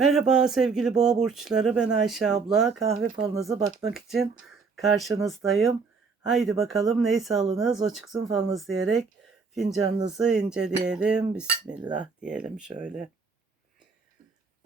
Merhaba sevgili boğa burçları ben Ayşe abla kahve falınıza bakmak için karşınızdayım. Haydi bakalım neyse alınız o çıksın falınız diyerek fincanınızı inceleyelim. Bismillah diyelim şöyle.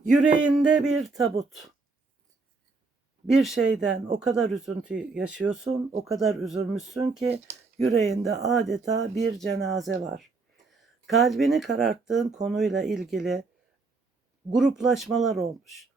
Yüreğinde bir tabut. Bir şeyden o kadar üzüntü yaşıyorsun, o kadar üzülmüşsün ki yüreğinde adeta bir cenaze var. Kalbini kararttığın konuyla ilgili gruplaşmalar olmuş.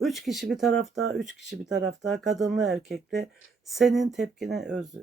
Üç kişi bir tarafta, üç kişi bir tarafta, kadınlı erkekli senin tepkini öz, e,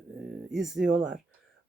izliyorlar.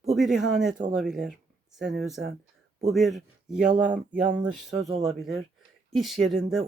Bu bir ihanet olabilir seni üzen. Bu bir yalan, yanlış söz olabilir. İş yerinde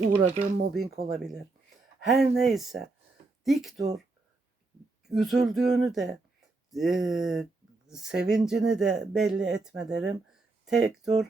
uğradığın mobbing olabilir. Her neyse dik dur. Üzüldüğünü de e, sevincini de belli etme derim. Tek dur.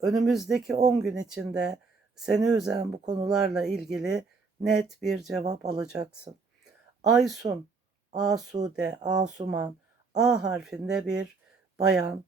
Önümüzdeki 10 gün içinde seni üzen bu konularla ilgili net bir cevap alacaksın. Aysun, Asude, Asuman, A harfinde bir bayan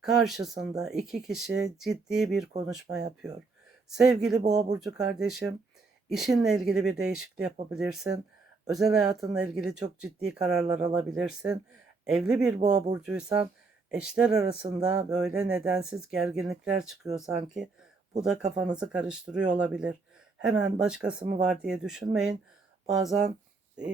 karşısında iki kişi ciddi bir konuşma yapıyor. Sevgili Boğa burcu kardeşim, işinle ilgili bir değişiklik yapabilirsin. Özel hayatınla ilgili çok ciddi kararlar alabilirsin. Evli bir Boğa burcuysan eşler arasında böyle nedensiz gerginlikler çıkıyor sanki. Bu da kafanızı karıştırıyor olabilir. Hemen başkası mı var diye düşünmeyin. Bazen e,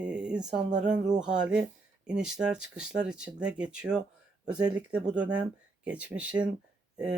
insanların ruh hali inişler çıkışlar içinde geçiyor. Özellikle bu dönem geçmişin e,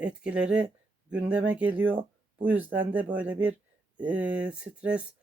etkileri gündeme geliyor. Bu yüzden de böyle bir e, stres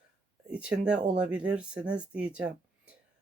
içinde olabilirsiniz diyeceğim.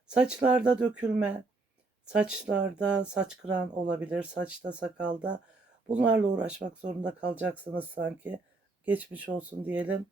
Saçlarda dökülme, saçlarda saç kıran olabilir, saçta sakalda. Bunlarla uğraşmak zorunda kalacaksınız sanki. Geçmiş olsun diyelim.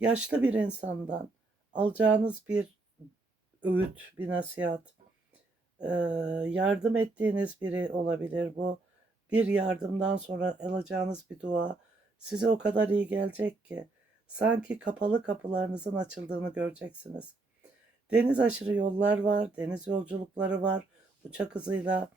Yaşlı bir insandan alacağınız bir öğüt, bir nasihat, yardım ettiğiniz biri olabilir bu. Bir yardımdan sonra alacağınız bir dua size o kadar iyi gelecek ki sanki kapalı kapılarınızın açıldığını göreceksiniz. Deniz aşırı yollar var, deniz yolculukları var. Uçak hızıyla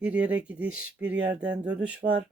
bir yere gidiş, bir yerden dönüş var.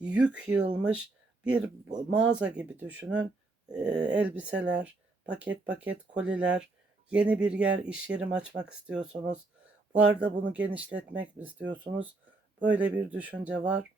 Yük yığılmış bir mağaza gibi düşünün. Elbiseler, paket paket koliler, yeni bir yer, iş yerim açmak istiyorsunuz. Bu arada bunu genişletmek mi istiyorsunuz? Böyle bir düşünce var.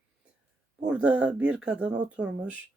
Burada bir kadın oturmuş.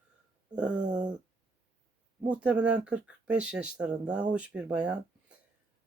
Ee, muhtemelen 40-45 yaşlarında, hoş bir bayan.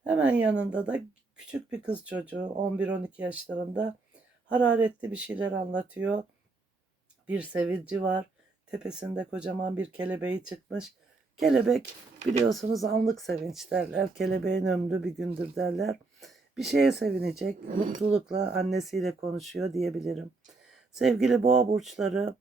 Hemen yanında da küçük bir kız çocuğu 11-12 yaşlarında hararetli bir şeyler anlatıyor. Bir sevinci var. Tepesinde kocaman bir kelebeği çıkmış. Kelebek biliyorsunuz anlık sevinç derler. Kelebeğin ömrü bir gündür derler. Bir şeye sevinecek. Mutlulukla annesiyle konuşuyor diyebilirim. Sevgili boğa burçları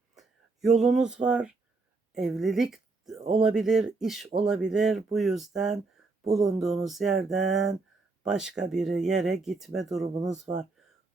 yolunuz var. Evlilik olabilir, iş olabilir. Bu yüzden bulunduğunuz yerden başka bir yere gitme durumunuz var.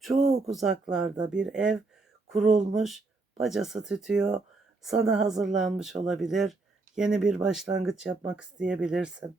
Çok uzaklarda bir ev kurulmuş, bacası tütüyor, sana hazırlanmış olabilir. Yeni bir başlangıç yapmak isteyebilirsin.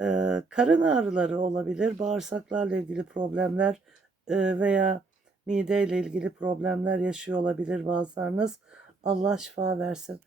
Ee, karın ağrıları olabilir, bağırsaklarla ilgili problemler e, veya mideyle ilgili problemler yaşıyor olabilir bazılarınız. Allah şifa versin.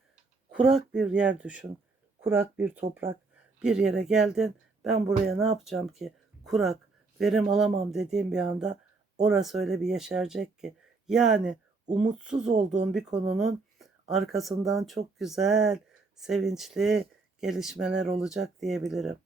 Kurak bir yer düşün. Kurak bir toprak. Bir yere geldin. Ben buraya ne yapacağım ki? Kurak. Verim alamam dediğim bir anda orası öyle bir yeşerecek ki. Yani umutsuz olduğun bir konunun arkasından çok güzel, sevinçli gelişmeler olacak diyebilirim.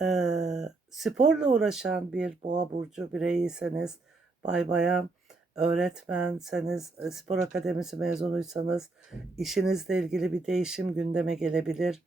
Ee, sporla uğraşan bir boğa burcu bireyiyseniz, bay bayan, öğretmenseniz, e, spor akademisi mezunuysanız işinizle ilgili bir değişim gündeme gelebilir.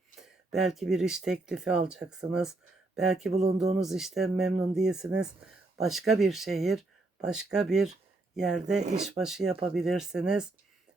Belki bir iş teklifi alacaksınız. Belki bulunduğunuz işten memnun değilsiniz. Başka bir şehir, başka bir yerde işbaşı yapabilirsiniz.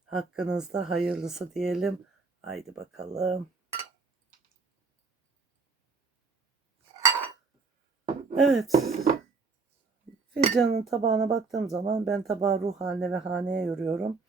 Hakkınızda hayırlısı diyelim. Haydi bakalım. Evet. Fincanın tabağına baktığım zaman ben tabağı ruh haline ve haneye yoruyorum.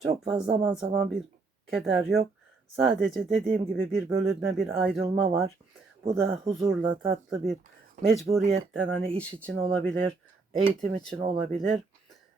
Çok fazla zaman zaman bir keder yok. Sadece dediğim gibi bir bölünme, bir ayrılma var. Bu da huzurla tatlı bir mecburiyetten hani iş için olabilir, eğitim için olabilir.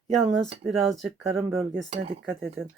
Yalnız birazcık karın bölgesine dikkat edin.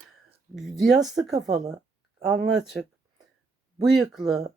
Yassı kafalı, alnı açık, bıyıklı,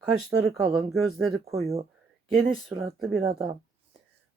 kaşları kalın, gözleri koyu, geniş suratlı bir adam.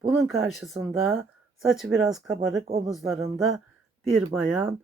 Bunun karşısında saçı biraz kabarık, omuzlarında bir bayan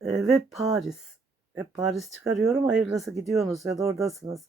e, ve Paris. Hep Paris çıkarıyorum, hayırlısı gidiyorsunuz ya da oradasınız.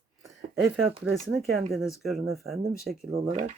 Eiffel Kulesi'ni kendiniz görün efendim şekil olarak.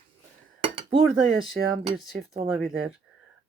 Burada yaşayan bir çift olabilir.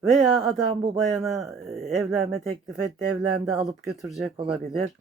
Veya adam bu bayana evlenme teklif etti, evlendi, alıp götürecek olabilir.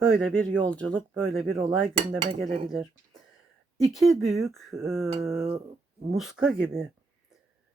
Böyle bir yolculuk, böyle bir olay gündeme gelebilir. İki büyük e, muska gibi.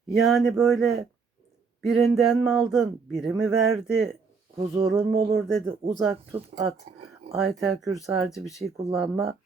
Yani böyle birinden mi aldın, biri mi verdi, huzurun mu olur dedi, uzak tut at. Ayetel kürsarcı bir şey kullanma.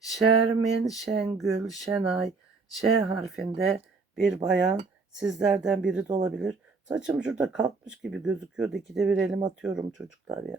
Şermin, Şengül, Şenay, Ş harfinde bir bayan sizlerden biri de olabilir. Saçım şurada kalkmış gibi gözüküyordu. İkide bir elim atıyorum çocuklar ya.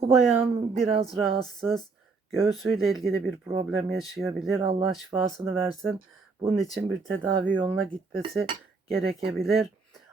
Bu bayan biraz rahatsız. Göğsüyle ilgili bir problem yaşayabilir. Allah şifasını versin. Bunun için bir tedavi yoluna gitmesi gerekebilir.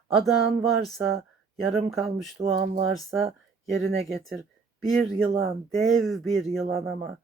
Adağın varsa, yarım kalmış duan varsa yerine getir. Bir yılan, dev bir yılan ama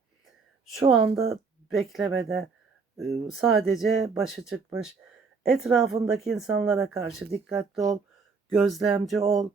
şu anda beklemede sadece başı çıkmış. Etrafındaki insanlara karşı dikkatli ol, gözlemci ol,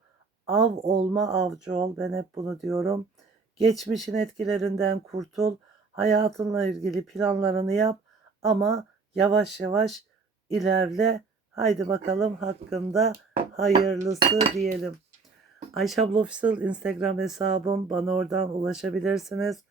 av olma avcı ol. Ben hep bunu diyorum. Geçmişin etkilerinden kurtul, hayatınla ilgili planlarını yap ama yavaş yavaş ilerle. Haydi bakalım hakkında hayırlısı diyelim. Ayşe abla Official Instagram hesabım. Bana oradan ulaşabilirsiniz.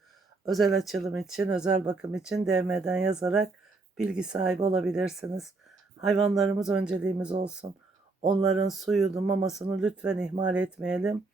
Özel açılım için, özel bakım için DM'den yazarak bilgi sahibi olabilirsiniz. Hayvanlarımız önceliğimiz olsun. Onların suyunu, mamasını lütfen ihmal etmeyelim.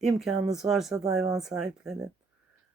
İmkanınız varsa da hayvan sahiplenin.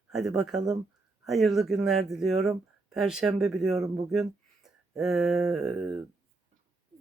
Hadi bakalım. Hayırlı günler diliyorum. Perşembe biliyorum bugün. Ee,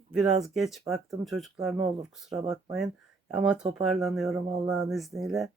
biraz geç baktım çocuklar ne olur kusura bakmayın. Ama toparlanıyorum Allah'ın izniyle.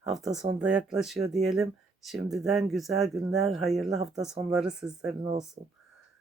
Hafta sonunda yaklaşıyor diyelim. Şimdiden güzel günler, hayırlı hafta sonları sizlerin olsun.